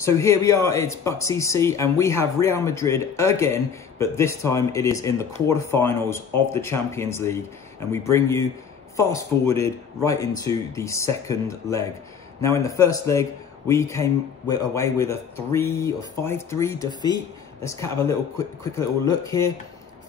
So here we are, it's Bucks EC and we have Real Madrid again, but this time it is in the quarterfinals of the Champions League and we bring you fast forwarded right into the second leg. Now in the first leg, we came away with a three or five three defeat. Let's have a little quick, quick little look here.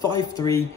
5-3,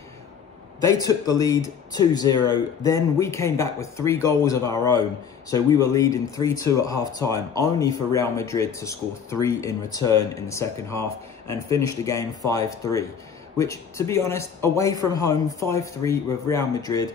they took the lead 2-0. Then we came back with three goals of our own. So we were leading 3-2 at half time, only for Real Madrid to score three in return in the second half and finish the game 5-3. Which, to be honest, away from home, 5-3 with Real Madrid,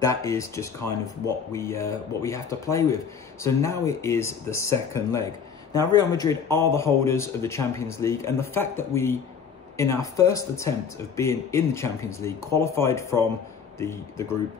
that is just kind of what we uh, what we have to play with. So now it is the second leg. Now Real Madrid are the holders of the Champions League and the fact that we in our first attempt of being in the Champions League, qualified from the, the group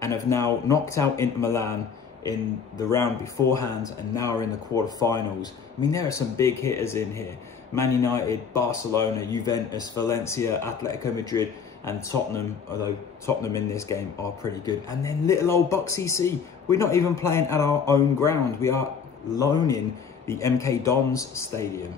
and have now knocked out Inter Milan in the round beforehand and now are in the quarterfinals. I mean, there are some big hitters in here. Man United, Barcelona, Juventus, Valencia, Atletico Madrid and Tottenham, although Tottenham in this game are pretty good. And then little old Bucks EC. We're not even playing at our own ground. We are loaning the MK Dons Stadium.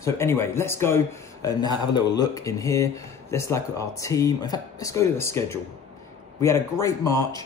So anyway, let's go and have a little look in here. Let's look at our team. In fact, let's go to the schedule. We had a great March,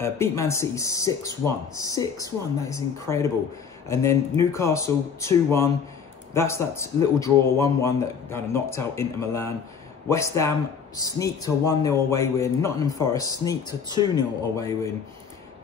uh, beat Man City 6-1. 6-1, that is incredible. And then Newcastle 2-1. That's that little draw, 1-1 that kind of knocked out Inter Milan. West Ham sneaked a 1-0 away win. Nottingham Forest sneaked a 2-0 away win.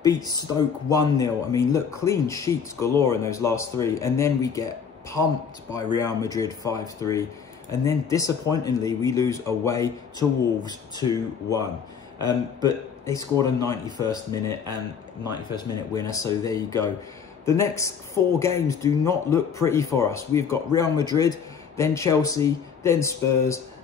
Beat Stoke 1-0. I mean, look, clean sheets galore in those last three. And then we get pumped by Real Madrid 5-3. And then disappointingly, we lose away to Wolves 2-1. Um, but they scored a 91st minute and 91st minute winner, so there you go. The next four games do not look pretty for us. We've got Real Madrid, then Chelsea, then Spurs,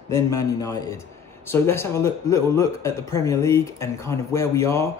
then Man United. So let's have a look, little look at the Premier League and kind of where we are.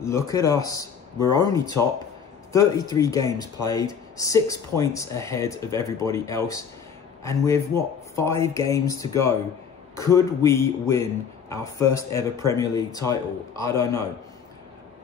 Look at us. We're only top, 33 games played, six points ahead of everybody else. And with what, five games to go, could we win our first ever Premier League title? I don't know.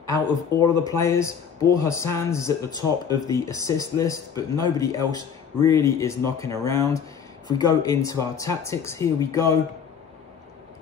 Out of all of the players, Borja Sanz is at the top of the assist list, but nobody else really is knocking around. If we go into our tactics, here we go.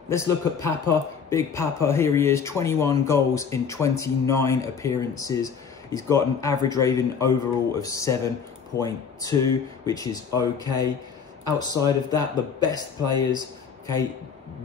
Let's look at Papa. Big Papa, here he is, 21 goals in 29 appearances. He's got an average rating overall of 7.2, which is okay. Outside of that, the best players, okay,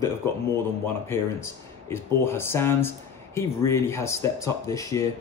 that have got more than one appearance is Borja Sanz. He really has stepped up this year.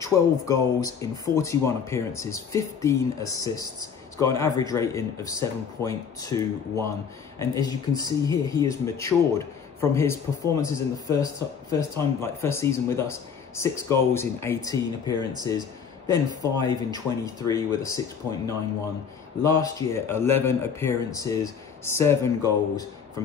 12 goals in 41 appearances, 15 assists. He's got an average rating of 7.21. And as you can see here, he has matured from his performances in the first first time, like first season with us, six goals in 18 appearances, then five in 23 with a 6.91. Last year, 11 appearances, seven goals from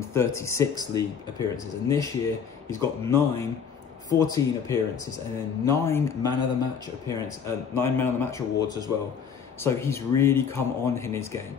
36 league appearances. And this year, he's got nine, 14 appearances, and then nine man of the match appearance, uh, nine man of the match awards as well. So he's really come on in his game.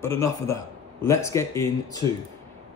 But enough of that. Let's get into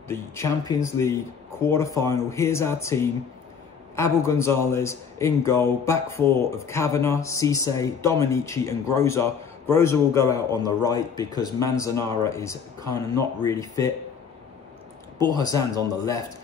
the Champions League quarter-final. Here's our team. Abel Gonzalez in goal. Back four of Kavanagh, Cisse, Dominici and Groza Groza will go out on the right because Manzanara is kind of not really fit. Borja Sanz on the left.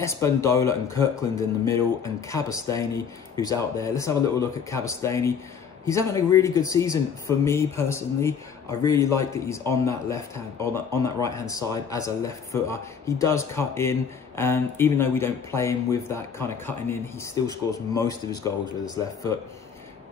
Espendola and Kirkland in the middle and Cabestany who's out there. Let's have a little look at Cabestany. He's having a really good season for me personally. I really like that he's on that left hand, on that, on that right hand side as a left footer. He does cut in and even though we don't play him with that kind of cutting in, he still scores most of his goals with his left foot.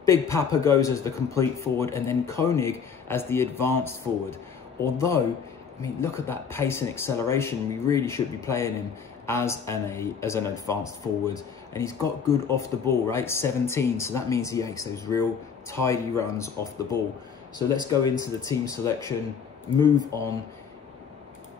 Big Papa goes as the complete forward and then Koenig as the advanced forward. Although, I mean, look at that pace and acceleration. We really should be playing him as an, a, as an advanced forward. And he's got good off the ball, right? 17, so that means he makes those real tidy runs off the ball. So let's go into the team selection, move on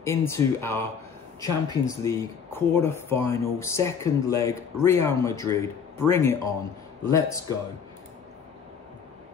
into our Champions League quarter-final, second leg, Real Madrid, bring it on, let's go.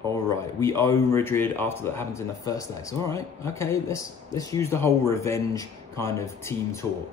All right, we own Madrid after that happens in the first leg. So, all right, okay, let's let's use the whole revenge kind of team talk.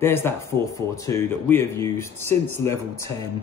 There's that 4-4-2 that we have used since level 10,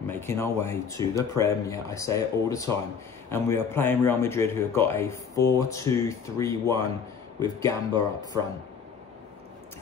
making our way to the Prem. Yeah, I say it all the time. And we are playing Real Madrid, who have got a 4-2-3-1 with Gamba up front.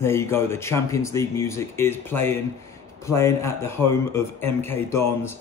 There you go. The Champions League music is playing, playing at the home of MK Dons.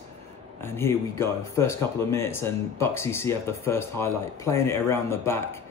And here we go. First couple of minutes and Bucks CC have the first highlight. Playing it around the back.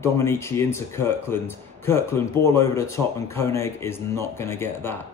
Dominici into Kirkland. Kirkland ball over the top and Koenig is not going to get that.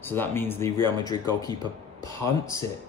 So that means the Real Madrid goalkeeper punts it.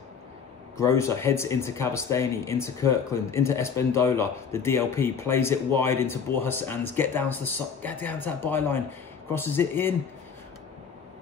Groza heads into Cabestany, into Kirkland, into Espendola. The DLP plays it wide into Borja Sanz. Get down to the get down to that byline. Crosses it in.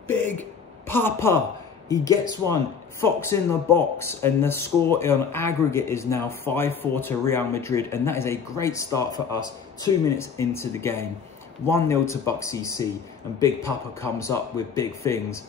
Big Papa. He gets one. Fox in the box. And the score on aggregate is now 5-4 to Real Madrid. And that is a great start for us. Two minutes into the game. 1-0 to Buck CC. And Big Papa comes up with big things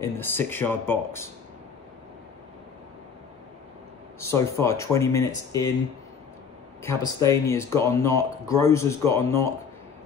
in the six-yard box so far. 20 minutes in. Cabestany has got a knock. Groza's got a knock.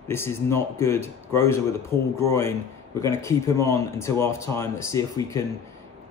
This is not good. Groza with a pull groin. We're going to keep him on until half time. Let's see if we can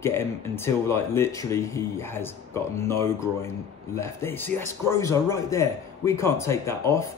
get him until like literally he has got no groin left. There, see, that's Groza right there. We can't take that off.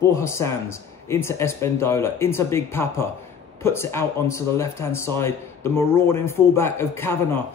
Borja Sanz into Espendola, into Big Papa. Puts it out onto the left-hand side. The marauding fullback of Kavanagh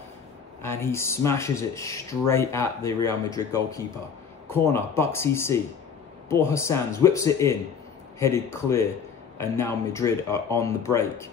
and he smashes it straight at the Real Madrid goalkeeper. Corner, Buck CC. Borja Sanz whips it in, headed clear, and now Madrid are on the break.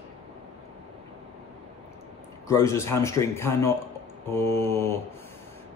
Groza's hamstring cannot, oh, or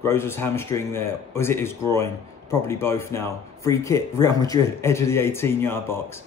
Groza's hamstring there, or is it his groin? Probably both now. Free kick, Real Madrid, edge of the 18 yard box.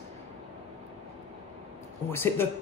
Oh, it's hit the,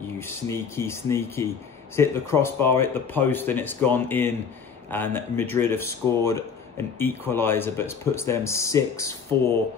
you sneaky, sneaky. It's hit the crossbar, hit the post, and it's gone in. And Madrid have scored an equaliser, but it puts them 6-4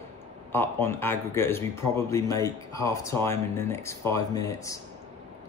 up on aggregate as we probably make half time in the next five minutes.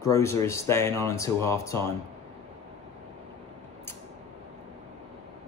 Groza is staying on until half time.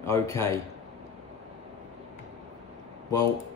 Okay. Well,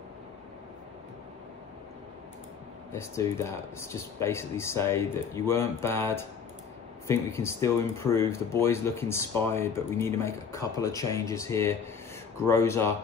let's do that. Let's just basically say that you weren't bad I think we can still improve. The boys look inspired, but we need to make a couple of changes here. Groza.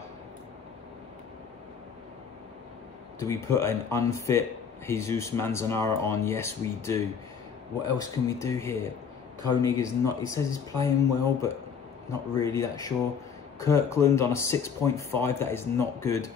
Do we put an unfit Jesus Manzanara on? Yes, we do. What else can we do here? Koenig is not, he says he's playing well, but not really that sure. Kirkland on a 6.5, that is not good,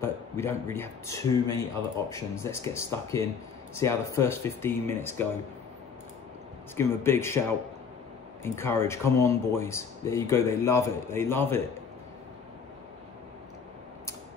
but we don't really have too many other options. Let's get stuck in, see how the first 15 minutes go. Let's give them a big shout. Encourage. Come on, boys. There you go. They love it. They love it.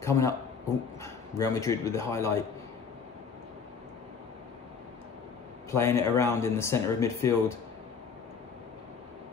Coming up. Ooh, Real Madrid with the highlight. Playing it around in the centre of midfield.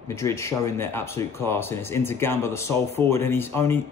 Madrid showing their absolute class. And it's into Gamba, the sole forward. And he's only...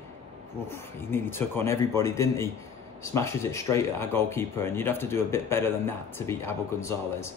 Oof, he nearly took on everybody, didn't he? Smashes it straight at our goalkeeper. And you'd have to do a bit better than that to beat Abel Gonzalez.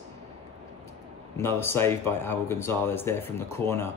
Another save by Abel Gonzalez there from the corner.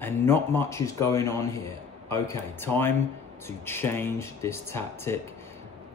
And not much is going on here. Okay, time to change this tactic.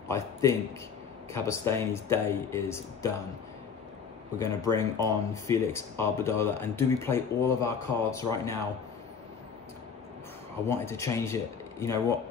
I think Cabestany's day is done. We're going to bring on Felix Arbeloa. And do we play all of our cards right now? I wanted to change it. You know what?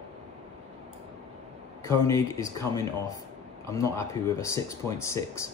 Koenig is coming off. I'm not happy with a 6.6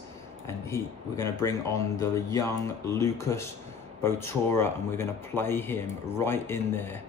and he we're going to bring on the young Lucas Botora. and we're going to play him right in there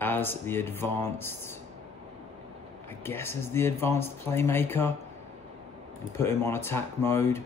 as the advanced I guess as the advanced playmaker and put him on attack mode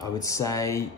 I would say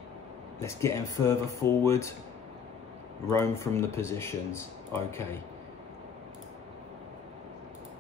let's get him further forward roam from the positions okay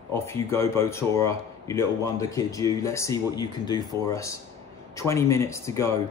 off you go Botora you little wonder kid, you. Let's see what you can do for us. 20 minutes to go.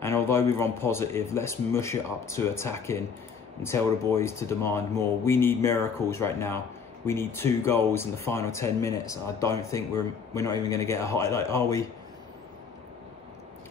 And although we run positive, let's mush it up to attacking and tell the boys to demand more. We need miracles right now. We need two goals in the final 10 minutes. I don't think we're we're not even going to get a highlight, are we?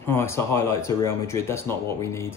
Oh, it's a highlight to Real Madrid. That's not what we need.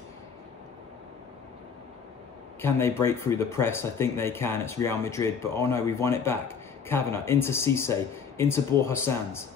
Can they break through the press? I think they can. It's Real Madrid. But oh no, we've won it back. Kavanagh into Cisse into Borja Sanz,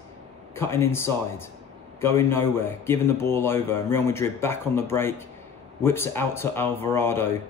cutting inside, going nowhere, giving the ball over, and Real Madrid back on the break, whips it out to Alvarado,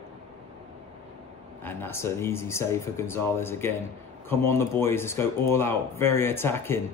And that's an easy save for Gonzalez again. Come on, the boys. Let's go all out. Very attacking.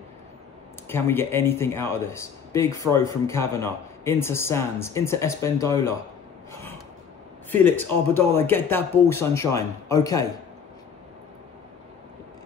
Can we get anything out of this? Big throw from Kavanagh into Sanz, into Espendola. Felix Arbedola, get that ball, sunshine. Okay.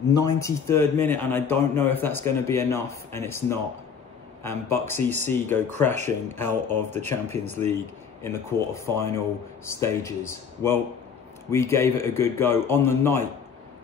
93rd minute, and I don't know if that's going to be enough, and it's not. And Bucks EC go crashing out of the Champions League in the quarter-final stages. Well, we gave it a good go. On the night,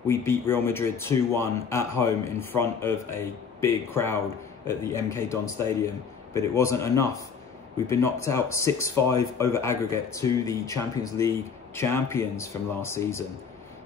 we beat Real Madrid 2-1 at home in front of a big crowd at the MK Don Stadium, but it wasn't enough. We've been knocked out 6-5 over aggregate to the Champions League champions from last season.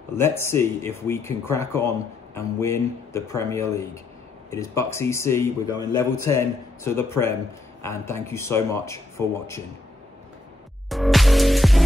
Let's see if we can crack on and win the Premier League. It is Bucks EC. We're going level 10 to the Prem. And thank you so much for watching.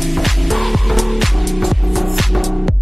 thank you